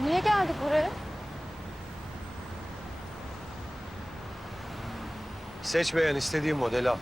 Niye geldik buraya? Seç beğen istediğin modeli al.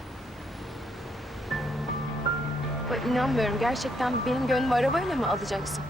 Bak, inanmıyorum. Gerçekten benim gönlümü arabayla mı alacaksın?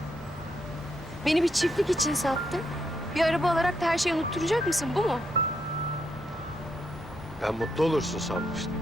Beni bir çiftlik için sattın. Bir araba alarak da her şeyi unutturacak mısın? Bu mu? Ben mutlu olursun sanmıştım.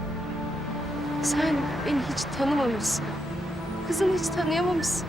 Sen beni hiç tanımamışsın. Kızını hiç tanıyamamışsın.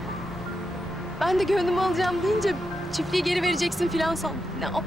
Ben de gönlümü alacağım deyince çiftliği geri vereceksin filan sandım. Ne aptal.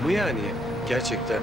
Bu mu yani gerçekten?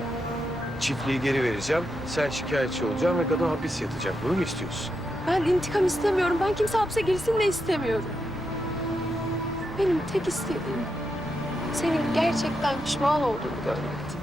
Çiftliği geri vereceğim, sen şikayetçi olacaksın ve kadın hapis yatacak. Bunu mu istiyorsun? Ben intikam istemiyorum. Ben kimse hapse girsin de istemiyorum. Benim tek istediğim senin gerçekten pişman olduğunu görmekti.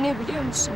Ne biliyor musun?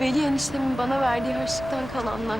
Veli eniştemin bana verdiği harçlıktan kalanlar.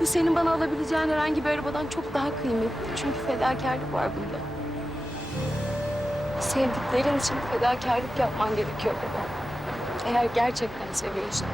Bu senin bana alabileceğin herhangi bir arabadan çok daha kıymetli. Çünkü fedakarlık var bunda. Sevdiklerin için fedakarlık yapman gerekiyor baba. Eğer gerçekten seviyorsan.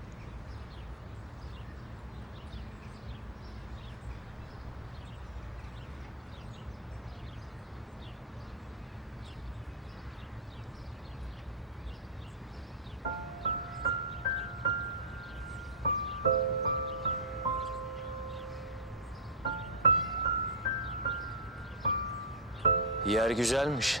Yer güzelmiş.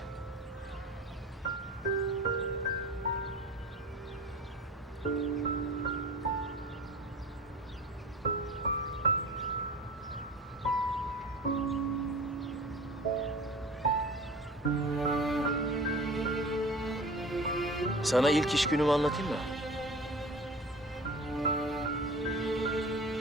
Sana ilk iş günümü anlatayım mı?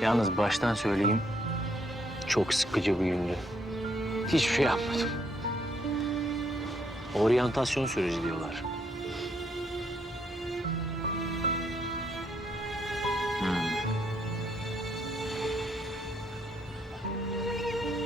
Yalnız baştan söyleyeyim, çok sıkıcı bir gündü. Hiçbir şey yapmadım. Oryantasyon süreci diyorlar. Hmm.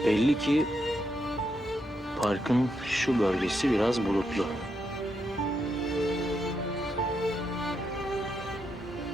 Belli ki parkın şu bölgesi biraz bulutlu.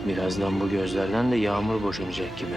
Birazdan bu gözlerden de yağmur boşanacak gibi.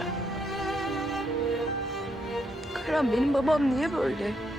Karan benim babam niye böyle?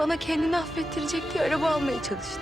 Bana kendini affettirecek diye araba almaya çalıştı.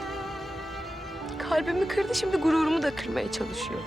Kalbimi kırdı şimdi gururumu da kırmaya çalışıyor.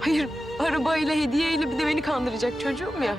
Hayır arabayla hediyeyle bir de beni kandıracak çocuğum ya.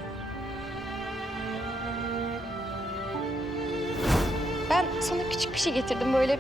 Ben sana küçük bir şey getirdim böyle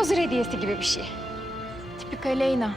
özür hediyesi gibi bir şey. Tipik Aleyna.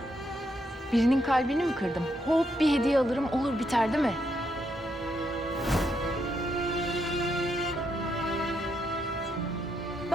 Birinin kalbini mi kırdım? Hop bir hediye alırım olur biter değil mi?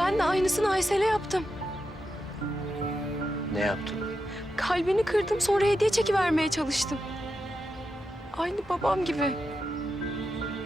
Ben de aynısını Aysel'e yaptım. Ne yaptın? Kalbini kırdım sonra hediye çekivermeye çalıştım. Aynı babam gibi.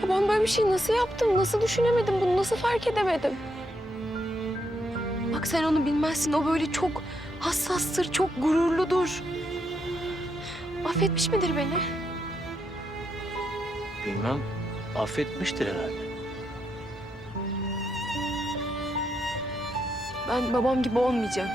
Ya ben böyle bir şey nasıl yaptım? Nasıl düşünemedim? Bunu nasıl fark edemedim? Bak sen onu bilmezsin. O böyle çok hassastır, çok gururludur. Affetmiş midir beni? Bilmem. Affetmiştir herhalde. Ben babam gibi olmayacağım.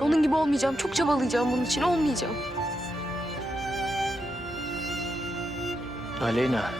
Onun gibi olmayacağım. Çok çabalayacağım bunun için. Olmayacağım. Aleyna.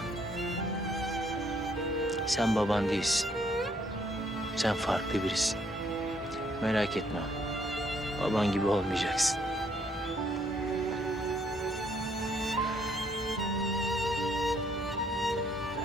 Sen baban değilsin. Sen farklı birisin. Merak etme. Baban gibi olmayacaksın.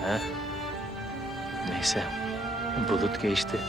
He? Neyse. Bulut geçti.